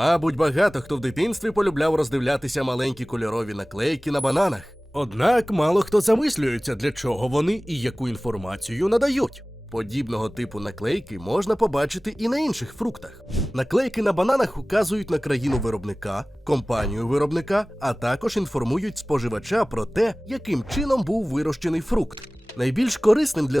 Мабуть, багато хто в дитинстві полюбляв роздивлятися маленькі кольорові наклейки на бананах. Однак мало хто замислюється, для чого вони і яку інформацію надають. Подібного типу наклейки можна побачити і на інших фруктах. Наклейки на бананах указують на країну виробника, компанію виробника, а також інформують споживача про те, яким чином був вирощений фрукт. Найбільш корисним для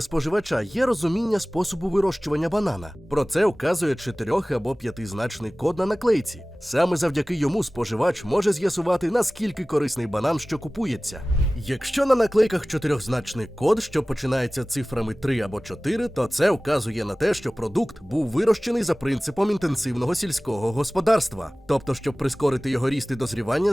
споживача є розуміння способу вирощування банана. Про це вказує чотирьох або п'ятизначний код на наклейці. Саме завдяки йому споживач може з'ясувати, наскільки корисний банан, що купується. Якщо на наклейках чотирьохзначний код, що починається цифрами 3 або 4, то це вказує на те, що продукт був вирощений за принципом інтенсивного сільського господарства. Тобто, щоб прискорити його ріст і дозрівання,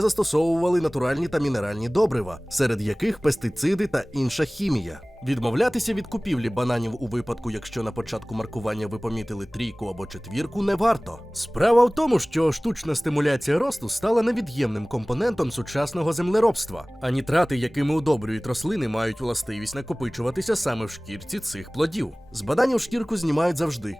застосовували натуральні та мінеральні добрива, серед яких пестициди та інша хімія. Відмовлятися від купівлі бананів у випадку, якщо на початку маркування ви помітили трійку або четвірку, не варто. Справа в тому, що штучна стимуляція росту стала невід'ємним компонентом сучасного землеробства, а нітрати, якими удобрюють рослини, мають властивість накопичуватися саме в шкірці цих плодів. З бананів шкірку знімають завжди,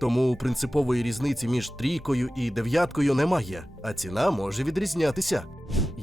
тому принципової різниці між трійкою і дев'яткою немає, а ціна може відрізнятися.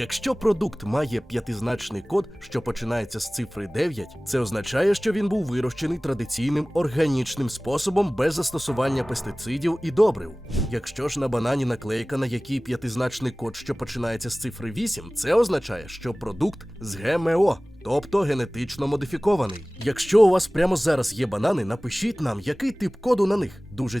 Якщо продукт має п'ятизначний код, що починається з цифри 9, це означає, що він був вирощений традиційним органічним способом без застосування пестицидів і добрив. Якщо ж на банані наклейка, на якій п'ятизначний код, що починається з цифри 8, це означає, що продукт з ГМО. Тобто генетично модифікований. Якщо у вас прямо зараз є банани, напишіть нам, який тип коду на них. Дуже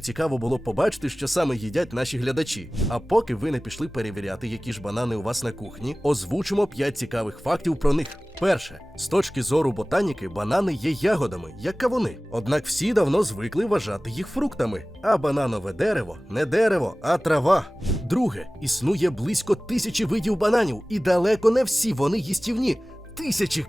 цікаво було побачити, що саме їдять наші глядачі. А поки ви не пішли перевіряти, які ж банани у вас на кухні, озвучимо 5 цікавих фактів про них. Перше, з точки зору ботаніки, банани є ягодами, як кавуни. Однак всі давно звикли вважати їх фруктами. А бананове дерево не дерево, а трава. Друге, існує близько тисячі видів бананів, і далеко не всі вони їстівні. Тисячі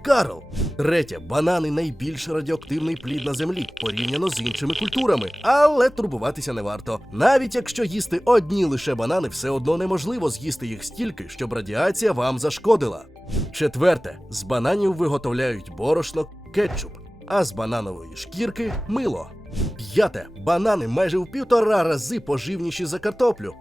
Карл! Третє, банани найбільш радіоактивний плід на землі порівняно з іншими культурами, але турбуватися не варто. Навіть якщо їсти одні лише банани, все одно неможливо з'їсти їх стільки, щоб радіація вам зашкодила. Четверте, з бананів виготовляють борошно, кетчуп, а з бананової шкірки мило. П'яте, банани майже в півтора рази поживніші за картоплю.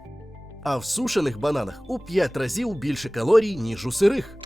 А в сушених бананах у 5 разів більше калорій, ніж у сирих.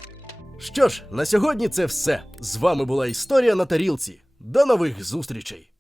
Що ж, на сьогодні це все. З вами була історія на тарілці. До нових зустрічей!